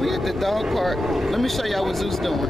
We at the dog park. Let me show y'all what Zeus doing.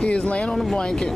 He is laying on a blanket.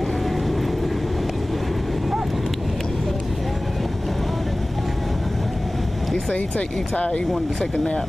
He said he take he tired. He wanted to take a nap.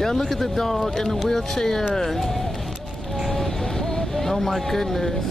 Y'all look at the dog in the wheelchair. Oh my goodness.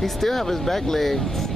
He still have his back legs.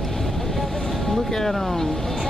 Look at him.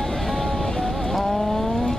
Oh,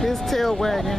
his tail wagging.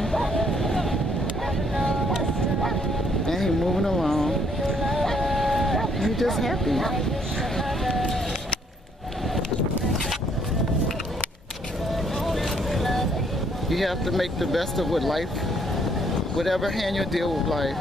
And he moving along. He just happy. You have to make the best of what life, whatever hand you deal with life.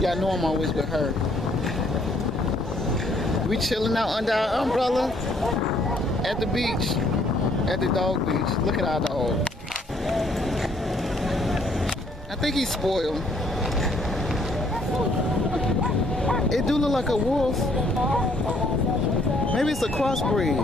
Y'all know I'm always with her. We chilling out under our umbrella at the beach, at the dog beach. Look at our dog. I think he's spoiled. It do look like a wolf. Maybe it's a crossbreed.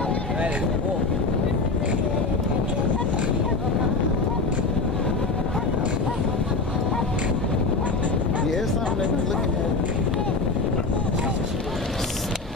Yeah, it's something that we're looking at.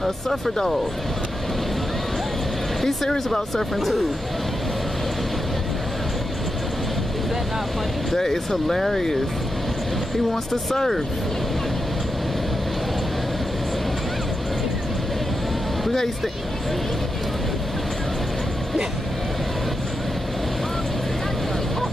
A surfer dog. He's serious about surfing too. Is that not funny? That is hilarious. He wants to surf. Look how he stay.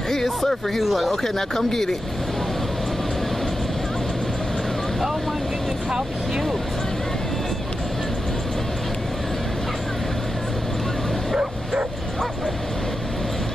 he is surfing. He was like, okay, now come get it. Oh my goodness, how cute.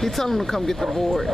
He told him to come get the board.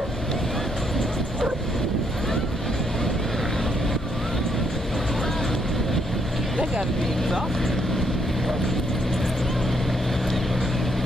They gotta be exhausted.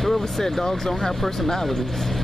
Whoever said dogs don't have personalities.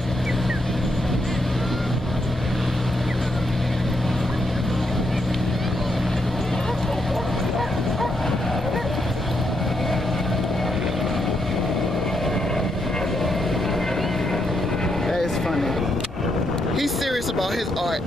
Funny. He's serious about his art.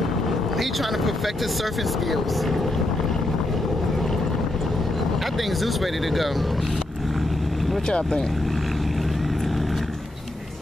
He's trying to perfect his surfing skills. I think Zeus ready to go. What y'all think?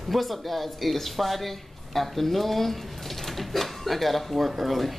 What's up guys? It is Friday afternoon. I got off work early.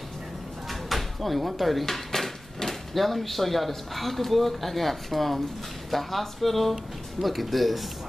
It's only 1.30. Now let me show y'all this pocketbook I got from the hospital. Look at this.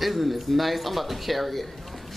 Isn't this nice? I'm about to carry it.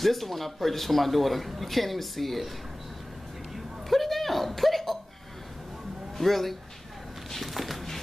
This is the one I purchased for my daughter. You can't even see it. Put it down. Put it up. Really?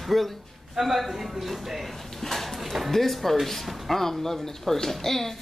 Really? I'm about to empty this bag. this purse, I'm loving this purse. And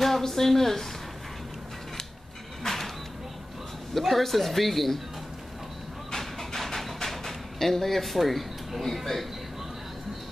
y'all ever seen this? The What purse is is vegan and lead free.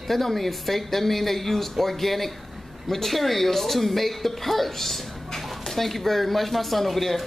That don't mean fake. That mean they use organic materials to make the purse. Thank you very much, my son over there.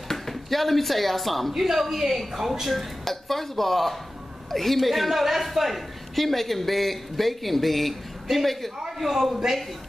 Y'all, let me tell y'all something. You know he ain't cultured. Uh, First of all, he making no, that's funny. he making big bacon big. He They making arguing over bacon.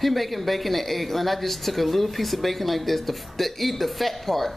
He making bacon and eggs, and I just took a little piece of bacon like this, the, the eat the fat part,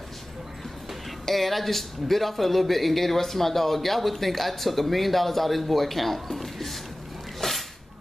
and I just bit off it a little bit and gave the rest to my dog. Y'all would think I took a million dollars out of this boy account.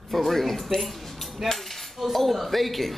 For real. It's bacon. That was close Oh, enough. bacon.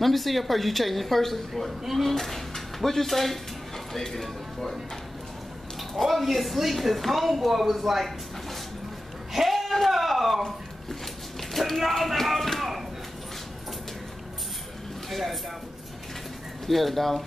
Let me see your purse. You changing your purse? Mm-hmm. What'd you say? Bacon is important. Obviously, because homeboy was like, hell no! No, no, no! I got a dollar. You had a dollar.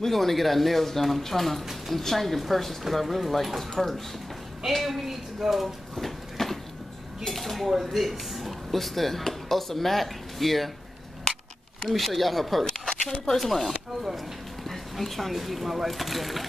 We're going to get our nails done. I'm trying to, I'm changing purses because I really like this purse. And we need to go get some more of this. What's that? Oh, some Mac? Yeah. Let me show y'all her purse. Turn your purse around. Hold on. I'm trying to get my life together.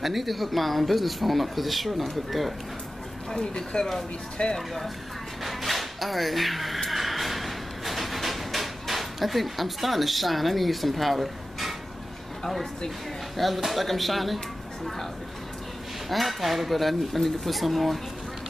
I need to hook my own business phone up because it's sure not hooked up. I need to cut all these tabs off. All right. I think I'm starting to shine. I need some powder. I was thinking I look like I'm shining. some powder. I have powder, but I, I need to put some on.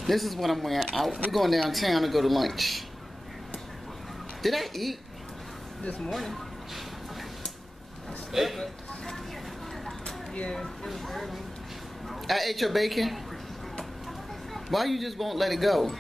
This is what I'm wearing out. We're going downtown to go to lunch. Did I eat? This morning. Bacon. Yeah, it was early. I ate your bacon. Why you just won't let it go?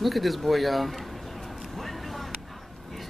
Look at this boy, y'all.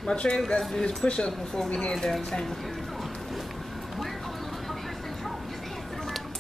My trainer got to do his push-ups before we head downtown.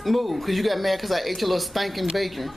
Move, cause you got mad cause I ate your little stinking bacon.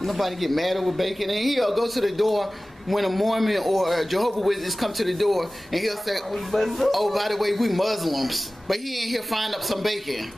Nobody get mad over bacon. And he'll go to the door when a Mormon or a Jehovah Witness come to the door and he'll say, Oh, by the way, we Muslims. But he ain't here find up some bacon.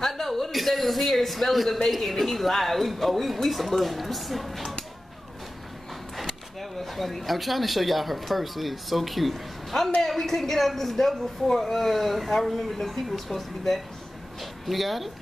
I know. What if they was here smelling the bacon and he lied? We oh we we some Muslims. That was funny. I'm trying to show y'all her purse. It's so cute. I'm mad we couldn't get out this door before uh I remember them people were supposed to be back. You got it?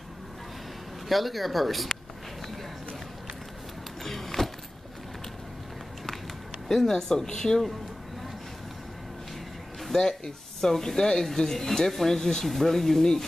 Y'all look at her purse. Isn't that so cute? That is so cute. That is just different. It's just really unique.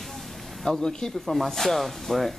I was gonna keep it for myself, but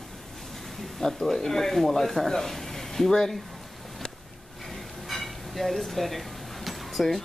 I thought it looked more like her. go. You ready? Yeah, this is better. See?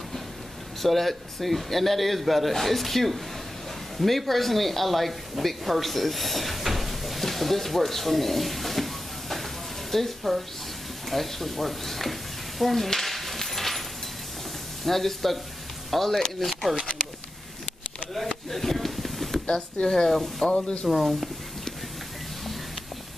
So that see, and that is better. It's cute. Me personally, I like big purses. But this works for me. This purse actually works for me. And I just stuck all that in this purse. I still have all this room.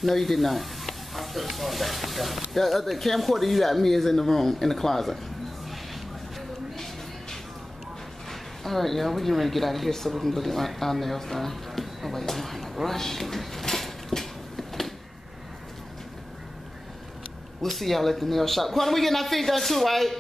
No, you did not. The other camcorder you got me is in the room, in the closet. All right, y'all, we're getting ready to get out of here so we can go get our, our nails done. Oh wait, I'm in a rush. We'll see y'all at the nail shop. Quan, we getting our feet done too, right?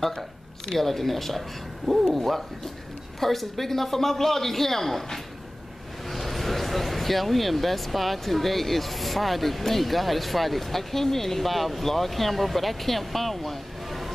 Okay. See y'all at the nail shop. Ooh, uh, purse is big enough for my vlogging camera. Yeah, we in Best Buy. Today is Friday. Thank God it's Friday. I came in to buy a vlog camera, but I can't find one.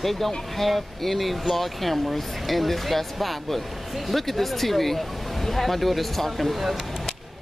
They don't have any vlog cameras in this Best Buy, but look at this TV. My daughter's talking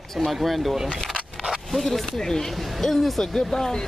to my granddaughter. Look at this TV. Isn't this a good buy?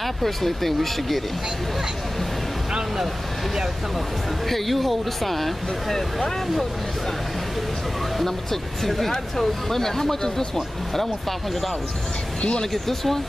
I personally think we should get it. I. We gotta come up with something. Hey, you hold the sign, Because why I'm holding this sign? and I'm gonna take the Because I TV. told you. Wait a minute, how much is this one? Oh, that one five hundred dollars. You want to get this one?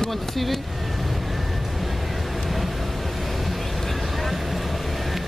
You want the TV?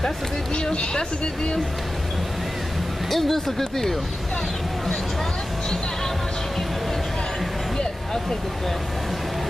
That's a good deal. That's a good deal. Isn't this a good deal? Yes, I'll take the dress.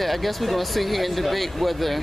Okay, I guess we're gonna sit here and debate whether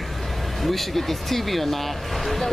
we should get this TV or not,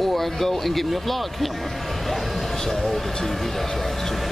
or go and get me a vlog camera. It's an older TV, that's why it's cheaper.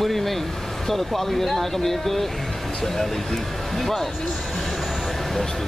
What do you mean? So the quality is not gonna be as good? It's an LED, Right. mostly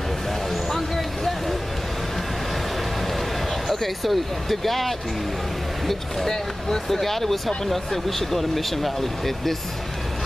what now some. or Hunger, you got me? Okay, so the guy, the, That is what's the guy that was helping us said we should go to Mission Valley. If this,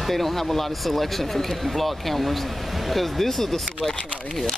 they don't have a lot of selection for vlog cameras, because this is the selection right here.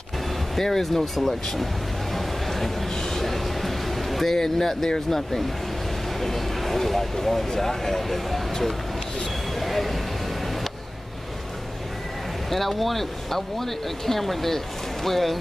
There is no selection. There, not, there's nothing. Those are like the ones I had that took. And I wanted, I wanted a camera that where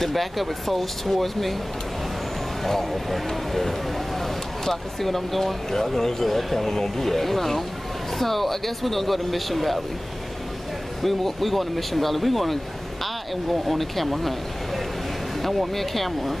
the back of it folds towards me, Oh, okay. Yeah. so I can see what I'm doing. Yeah, I say that camera don't do that. Know. So I guess we're gonna go to Mission Valley. We we going to Mission Valley. We're going to. I am going on a camera hunt. I want me a camera.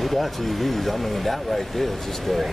We got TVs. I mean, that right there is just a,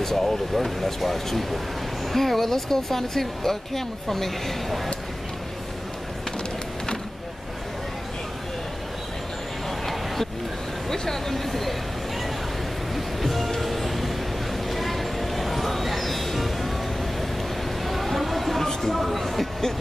it's an older version. That's why it's cheaper. All right, well let's go find a TV, a camera for me.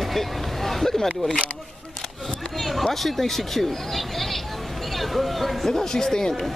Look at my daughter, y'all. Why she think she cute? Look how she's standing.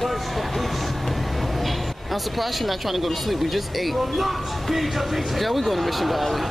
I'm surprised she's not trying to go to sleep. We just ate. Yeah, we going to Mission Valley.